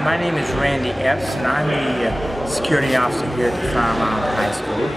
name is Randy Epps, and I'm the uh, security officer here at the Fairmount High School.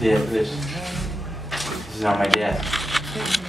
Yeah, this, this is on my desk.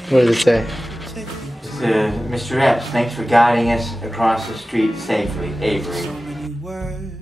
What does it say? It's, uh, Mr. Epps, thanks for guiding us across the street safely. Avery. many words,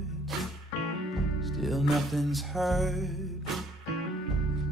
still nothing's heard.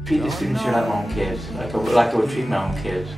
Treat the students here like my own kids. Like I, like I would treat my own kids.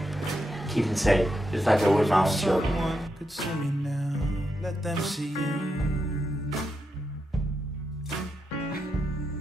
Keep them safe, just like I would my own children. Could see me now, let them see you.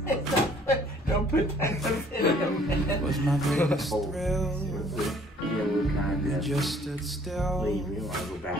Don't put that in Was my greatest thrill. Yeah, we're kind You just stood still. leave. We want to go back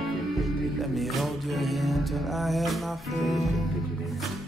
Let me hold your hand till I had my fill.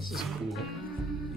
Well, this is cool. You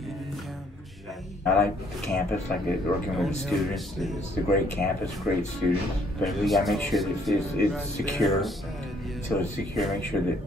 didn't count sheep. I like the campus, like it, working with the students. It's a great campus, great students. But we gotta make sure that it's, it's secure. So it's secure, make sure that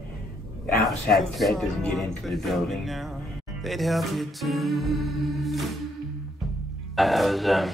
outside threat doesn't get into the building. Now, they'd help you too. I, I was um,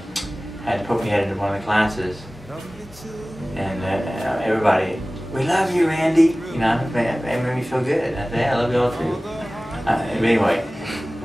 had to put my head into one of the classes, Help you too. and uh, everybody, we love you, Randy. You know, it made, it made me feel good. I said, yeah, I love you all too. Uh, anyway,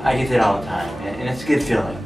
I get that all the time, and, and it's a good feeling.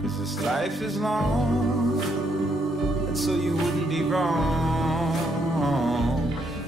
Cause this life is long, and so you wouldn't be wrong.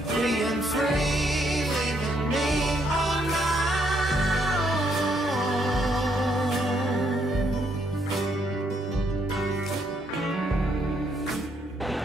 Being free, leaving me on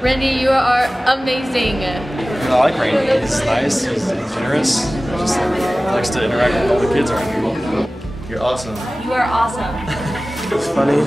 Randy, you are amazing. I like Randy. He's nice. He's generous. Just likes to interact with all the kids around here. You're awesome. You are awesome. It's funny,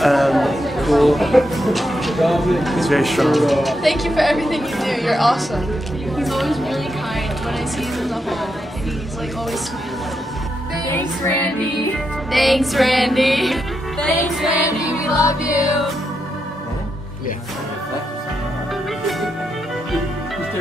um, cool. He's very strong. Thank you for everything you do. You're awesome. He's always really kind when I see him in the hall, and he's like always smiling. Thanks, Randy. Thanks, Randy. Thanks, Randy. We love you. You still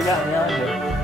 got me on here.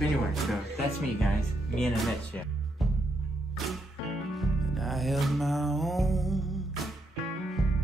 Anyway, so that's me, guys. Me in a nutshell. And I held my own.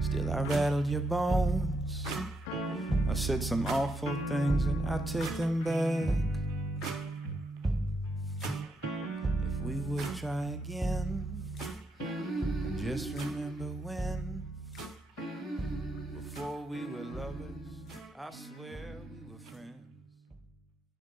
Still, I rattled your bones. I said some awful things, and I take them back. If we would try again, and just remember when. Before we were lovers, I swear friends.